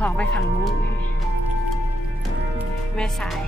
ของไปฝั่งนู้นแม่สาย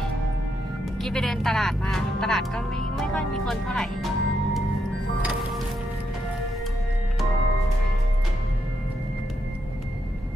กี้ไปเดินตลาดมา ตลาดก็ไม่ไม่ค่อยมีคนเท่าไหร่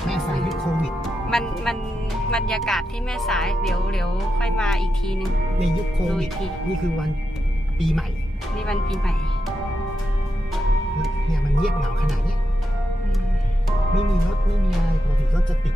แม่สายยุคโควิด มันมันบรรยากาศที่แม่สายเดี๋ยวเดี๋ยวค่อยมาอีกทีนึง ในยุคโควิดดูอีกที นี่คือวันปีใหม่ นี่วันปีใหม่เนี่ยมันเงียบเหงาขนาดเนี้ย อืมไม่มีรถไม่มีอะไรปกติก็จะติด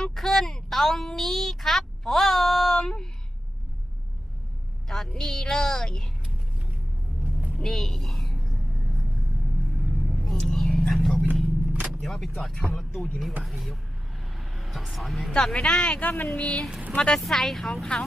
เอาของขึ้นตรงนี้ครับผมจอดนี่เลย นี่นี่อะก็ไปเดี๋ยวว่าไปจอดข้างรถตู้ดีนี่หว่านี่ยกจอดซ้อนแม่งจอดไม่ได้ก็มันมีมอเตอร์ไซค์ของเขา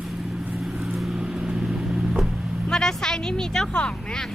มอเตอร์ไซค์นี้มีเจ้าของไหมอะ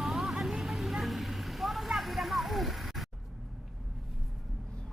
อ๋อ อันนี้ไม่มีนะเพราะมันอยากมีแต่มาอู้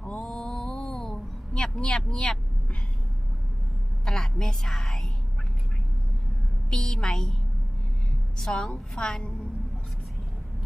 โอ้ เงียบเงียบเงียบ ตลาดแม่สาย ปีใหม่สองพัน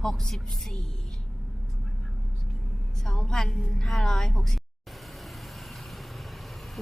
หกสิบสี่สองพันห้าร้อยหกสิบ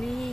นี่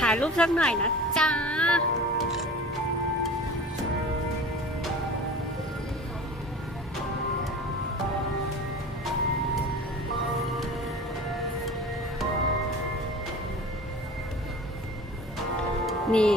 ถ่ายรูปสักหน่อยนะ นี่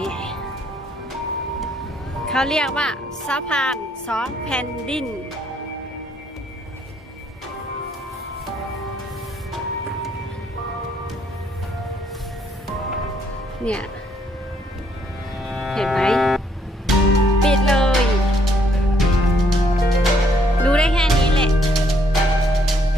เขาเรียกว่าสะพานสองแผ่นดิน เนี่ย เห็นไหม ปิดเลย ดูได้แค่นี้แหละ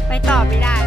ไปต่อไม่ได้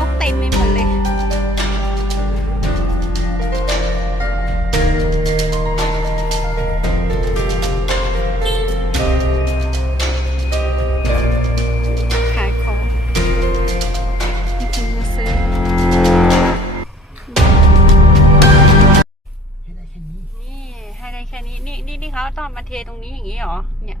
ค่นี้นี่นี่เขาต้องมาเทตรงนี้อย่างนี้หรอ เนี่ย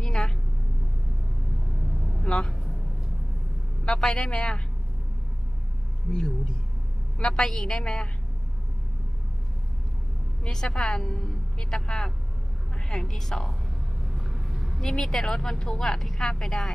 นี่นะเหรอ เราไปได้ไหมอะ ไม่รู้ดิ เราไปอีกได้ไหมอะนี่สะพานมิตรภาพแห่งที่สอง นี่มีแต่รถบรรทุกอะที่ข้ามไปได้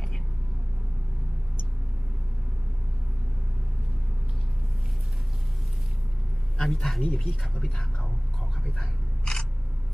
อามีทางนี้เดี๋ยวพี่ขับรถไปถามเขาขอเข้าไปถ่าย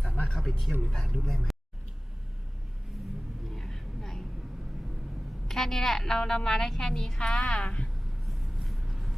สามารถเข้าไปเที่ยวหรือถ่ายรูปได้ไหมเนี่ยไหนแค่นี้แหละ เราเรามาได้แค่นี้ค่ะ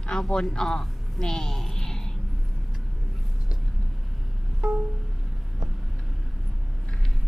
เอาบนออกแหน่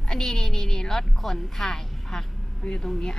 อันนี้นี่นี่นี่รถขนถ่ายผักอยู่ตรงเนี้ย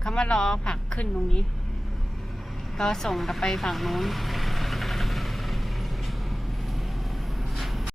เขามารอผักขึ้นตรงนี้ก็ส่งกลับไปฝั่งนู้น